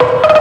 you.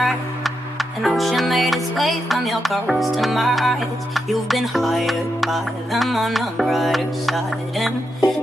Cry. An ocean made its way from your coast to my eyes. You've been hired by them on the brighter side. And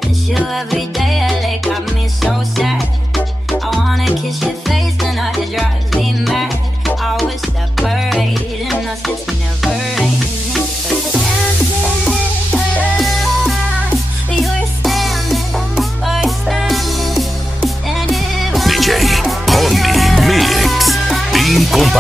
miss you every day, LA got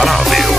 incomparável.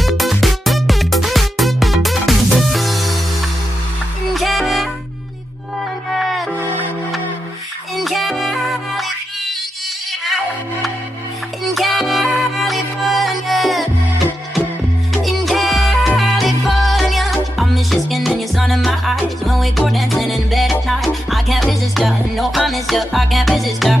when we go dancing in bed at night. I can't resist her. No, I miss you. I can't resist her.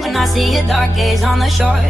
When I see your dark gaze on the shore.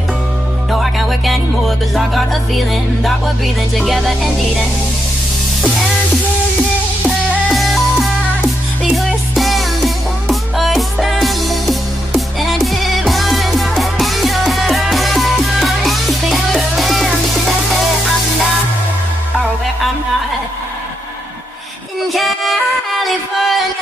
No, I can't work anymore. Cause I got a feeling that we're breathing together and eating.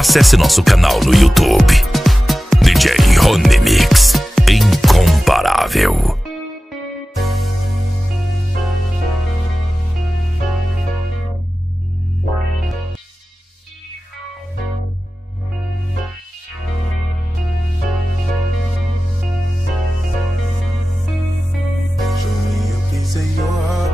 Acesse nosso canal no YouTube. DJ Rony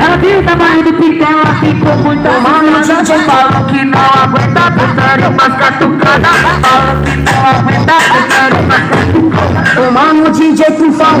Ela viu o tamanho do pitel, ela ficou muito Mano, o DJ falou que não aguenta Putaria umas catucadas. Falou que não aguenta Putaria umas catucadas. O mano DJ Tufão.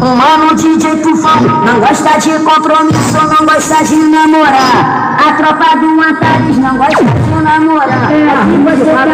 O mano DJ Tufão. Não gosta de compromisso, não gosta de namorar. A tropa do Antares não gosta de namorar assim você tá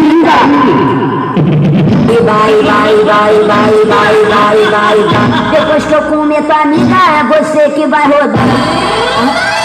linda. E vai, vai, vai, vai, vai, vai, vai, vai. Depois que eu comer tua amiga, é você que vai rodar.